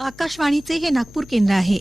आकाशवाणीचे हे नागपूर केंद्र आहे.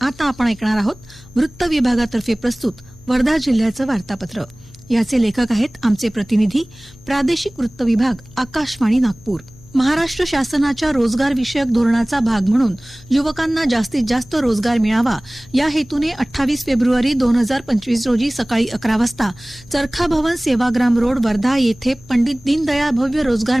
आता आपण ऐकणार आहोत वृत्त विभागातर्फे प्रस्तुत वर्धा जिल्ह्याचं वार्तापत्र. याचे लेखक आहेत आमचे प्रतिनिधी प्रादेशिक वृत्त विभाग आकाशवाणी नागपूर. महाराष्ट्र शासनाच्या रोजगार विषयक धोरणाचा भाग म्हणून युवकांना जास्तीत जास्त रोजगार मिळावा. या हेतूने अठ्ठावीस फेब्रुवारी दोन हजार पंचवीस रोजी सकाळी अकरा वाजता चरखा भवन सेवाग्राम रोड वर्धा येथे पंडित दीनदयाळ भव्य रोजगार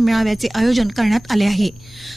मेळाव्याचे आयोजन करण्यात आले आहे.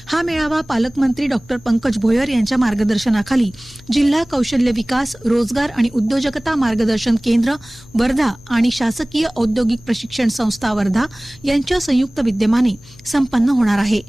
हा मेळावा पालकमंत्री डॉक्टर पंकज भोयर यांच्या मार्गदर्शनाखाली जिल्हा कौशल्य विकास रोजगार आणि उद्योजकता मार्गदर्शन केंद्र वर्धा आणि शासकीय औद्योगिक प्रशिक्षण संस्था वर्धा यांच्या संयुक्त विद्यमाने संपन्न होणार आहे. आहे.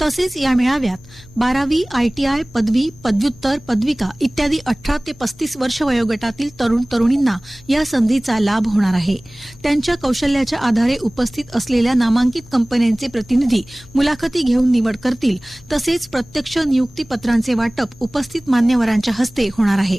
तसेच या मेळाव्यात बारावी आयटीआय पदवी पदव्युत्तर पदविका इत्यादी अठरा ते पस्तीस वर्ष वयोगटातील तरुण तरुणींना या संधीचा लाभ होणार आहे. त्यांच्या कौशल्याच्या आधारे उपस्थित असलेल्या नामांकित कंपन्यांचे प्रतिनिधी मुलाखती घेऊन निवड करतील. तसेच प्रत्यक्ष नियुक्तीपत्रांचे वाटप उपस्थित मान्यवरांच्या हस्ते होणार आहे.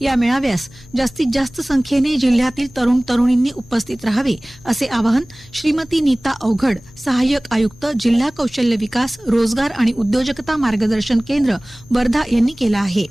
या मेळाव्यास जास्तीत जास्त संख्येने जिल्ह्यातील तरुण तरुणींनी उपस्थित राहावे असे आवाहन श्रीमती नीता अवघड सहाय्यक आयुक्त जिल्हा कौशल्य विकास रोजगार आणि उद्योजकता मार्गदर्शन केंद्र वर्धा यांनी केलं आहे.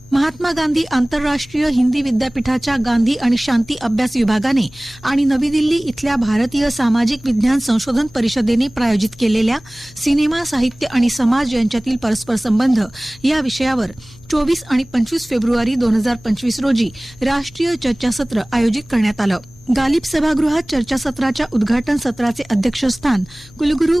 महात्मा गांधी आंतरराष्ट्रीय हिंदी विद्यापीठाच्या गांधी आणि शांती अभ्यास विभागाने आणि नवी दिल्ली इथल्या भारतीय सामाजिक विज्ञान संशोधन परिषदेने प्रायोजित केलेल्या सिनेमा साहित्य आणि समाज यांच्यातील परस्पर संबंध या विषयावर चोवीस आणि पंचवीस फेब्रुवारी दोन हजार पंचवीस रोजी राष्ट्रीय चर्चासत्र आयोजित करण्यात आलं. गालिब सभागृहात चर्चासत्राच्या उद्घाटन सत्राचे अध्यक्षस्थान कुलगुरू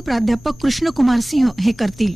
प्राध्यापक कृष्णकुमार सिंह हे करतील.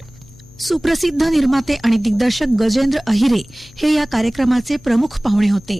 सुप्रसिद्ध निर्माते आणि दिग्दर्शक गजेंद्र अहिरे हे या कार्यक्रमाचे प्रमुख पाहुणे होते.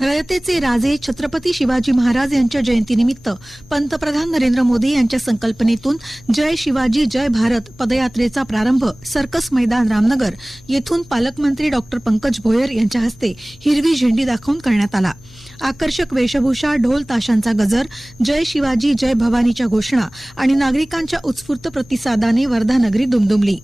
रयतेचे राजे छत्रपती शिवाजी महाराज यांच्या जयंतीनिमित्त पंतप्रधान नरेंद्र मोदी यांच्या संकल्पनेतून जय शिवाजी जय भारत पदयात्रेचा प्रारंभ सर्कस मैदान रामनगर येथून पालकमंत्री डॉक्टर पंकज भोयर यांच्या हस्ते हिरवी झेंडी दाखवून करण्यात आला. आकर्षक वेशभूषा ढोल ताशांचा गजर जय शिवाजी जय भवानीच्या घोषणा आणि नागरिकांच्या उत्स्फूर्त प्रतिसादाने वर्धा नगरी दुमदुमली.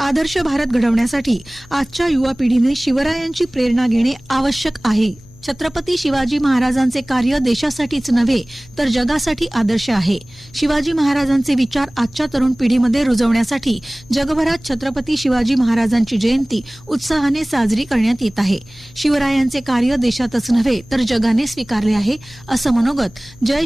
आदर्श भारत घडवण्यासाठी आजच्या युवा पिढीने शिवरायांची प्रेरणा घेणे आवश्यक आहे. छत्रपती शिवाजी महाराजांचे कार्य देशासाठीच नव्हे तर जगासाठी आदर्श आहे. शिवाजी महाराजांचे विचार आजच्या तरुण पिढीमध्ये रुजवण्यासाठी जगभरात छत्रपती शिवाजी महाराजांची जयंती उत्साहाने साजरी करण्यात येत आहे. शिवरायांचे कार्य देशातच नव्हे तर जगाने स्वीकारले आहे असं मनोगत जय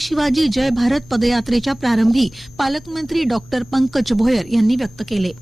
शिवाजी जय भारत पदयात्रेच्या प्रारंभी पालकमंत्री डॉक्टर पंकज भोयर यांनी व्यक्त केले.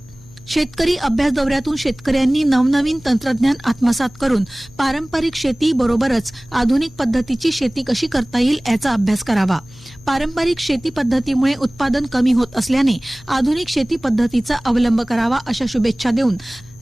शेतकरी अभ्यास दौऱ्यातून शेतकऱ्यांनी नवनवीन तंत्रज्ञान आत्मसात करून पारंपरिक शेती बरोबरच आधुनिक पद्धतीची शेती कशी करता येईल याचा अभ्यास करावा. पारंपरिक शेती पद्धतीमुळे उत्पादन कमी होत असल्याने आधुनिक शेती पद्धतीचा अवलंब करावा अशा शुभेच्छा देऊन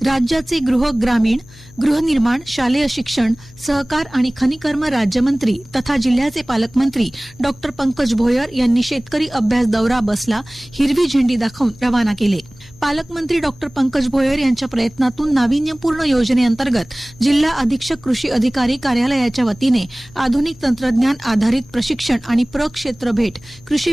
राज्याचे गृह ग्रामीण गृहनिर्माण शालेय शिक्षण सहकार आणि खनिकर्म राज्यमंत्री तथा जिल्ह्याचे पालकमंत्री डॉक्टर पंकज भोयर यांनी शेतकरी अभ्यास दौरा बसला हिरवी झेंडी दाखवून रवाना केले. पालकमंत्री डॉक्टर पंकज भोयर यांच्या प्रयत्नातून नाविन्यपूर्ण योजनेअंतर्गत जिल्हा अधीक्षक कृषी अधिकारी कार्यालयाच्या वतीने आधुनिक तंत्रज्ञान आधारित प्रशिक्षण आणि प्रक्षेत्र भेट कृषी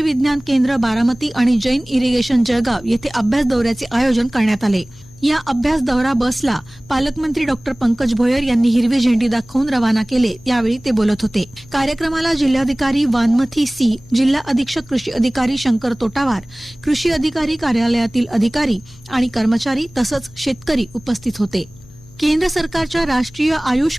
विज्ञान केंद्र बारामती आणि जैन इरिगेशन जळगाव येथे अभ्यास दौऱ्याचे आयोजन करण्यात आले. या अभ्यास दौरा बसला पालकमंत्री डॉक्टर पंकज भोयर यांनी हिरवी झेंडी दाखवून रवाना केले यावेळी ते बोलत होते. कार्यक्रमाला जिल्हाधिकारी वानमथी सी जिल्हा अधीक्षक कृषी अधिकारी शंकर तोटावार कृषी अधिकारी कार्यालयातील अधिकारी आणि कर्मचारी तसंच शेतकरी उपस्थित होते. केंद्र सरकारच्या राष्ट्रीय आयुष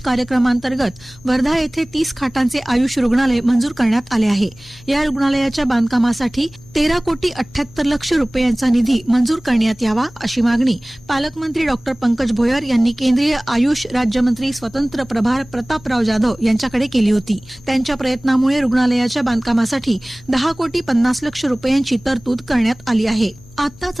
कार्यक्रमांतर्गत वर्धा येथे तीस खाटांचे आयुष रुग्णालय मंजूर करण्यात आले आहे. या रुग्णालयाच्या बांधकामासाठी तेरा कोटी अठ्याहत्तर लक्ष रुपयांचा निधी मंजूर करण्यात यावा अशी मागणी पालकमंत्री डॉक्टर पंकज भोयर यांनी केंद्रीय आयुष राज्यमंत्री स्वतंत्र प्रभार प्रतापराव जाधव यांच्याकडे केली होती. त्यांच्या प्रयत्नामुळे रुग्णालयाच्या बांधकामासाठी दहा कोटी पन्नास लक्ष रुपयांची तरतूद करण्यात आली आहे. आताच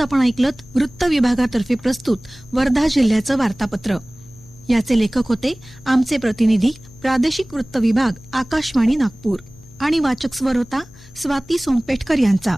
आपण ऐकलत वृत्त विभागातर्फे प्रस्तुत वर्धा जिल्ह्याचं वार्तापत्र. याचे लेखक होते आमचे प्रतिनिधी प्रादेशिक वृत्त विभाग आकाशवाणी नागपूर. आणि वाचक स्वर होता स्वाती सोमपेठकर यांचा.